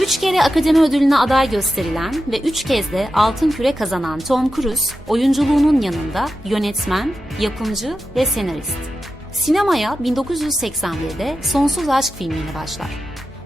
Üç kere Akademi Ödülü'ne aday gösterilen ve üç kez de Altın Küre kazanan Tom Cruise, oyunculuğunun yanında yönetmen, yapımcı ve senarist. Sinemaya 1981'de Sonsuz Aşk filmiyle başlar.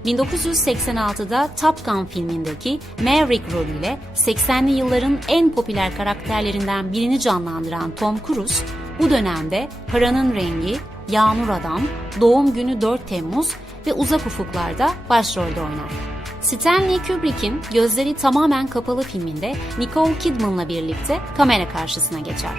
1986'da Top Gun filmindeki Maverick rolüyle 80'li yılların en popüler karakterlerinden birini canlandıran Tom Cruise, bu dönemde Paranın Rengi, Yağmur Adam, Doğum Günü 4 Temmuz ve Uzak Ufuklar'da başrolde oynar. Stanley Kubrick'in Gözleri Tamamen Kapalı filminde Nicole Kidman'la birlikte kamera karşısına geçer.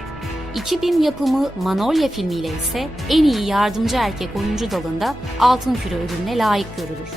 2000 yapımı Manolya filmiyle ise en iyi yardımcı erkek oyuncu dalında Altın Küre ödülüne layık görülür.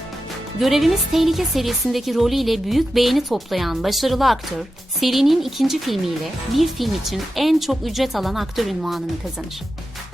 Görevimiz Tehlike serisindeki rolüyle büyük beğeni toplayan başarılı aktör, serinin ikinci filmiyle bir film için en çok ücret alan aktör ünvanını kazanır.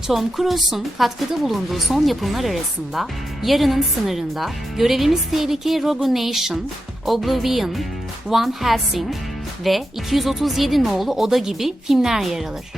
Tom Cruise'un katkıda bulunduğu son yapımlar arasında Yarının Sınırında, Görevimiz Tehlike Rogue Nation, Oblivion, Van Helsing ve 237 nolu Oda gibi filmler yer alır.